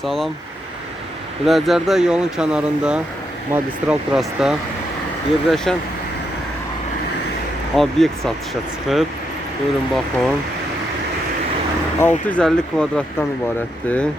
Salam. Ürəcərdə yolun kənarında, magistral trasda yerləşən obyekt satışa çıxıb. Buyurun baxın. 650 kvadratdan ibarətdir.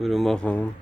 Buyurun baxın.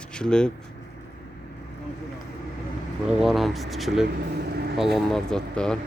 Tikilib. Buralar hamısı tikilib. Balonlar zadlar.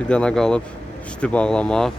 Bir dənə qalıb üstü bağlamaq,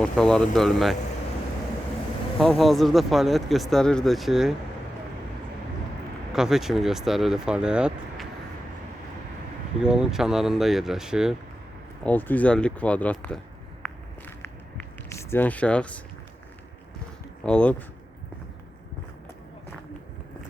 ortaları bölmək. Hal-hazırda fəaliyyət göstərirdi ki, kafe kimi göstərirdi fəaliyyət. Yolun kənarında yerləşir. 650 kvadratdır. İstəyən şəxs alıb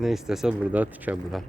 nə istəsə burada tikə bilər.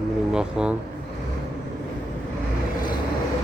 Buyurun baxın.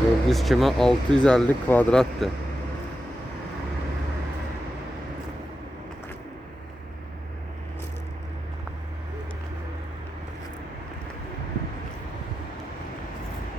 Gördüyünüz kimi 650 kvadratdır.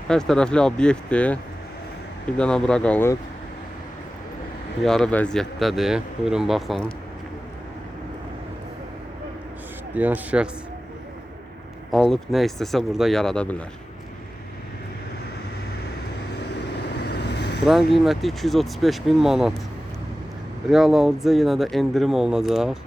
Hər tərəfli obyektdir. Bir dənə bura qalıb. Yarı vəziyyətdədir. Buyurun baxın. İstəyən şəxs alıb nə istəsə burada yarada bilər. Buranın qiyməti 235 bin manat. Real alıcıya yenə də endirim olunacaq.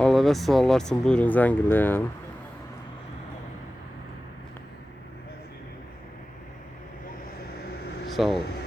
Əlavə suallar üçün buyurun zəngləyin. Sağ olun.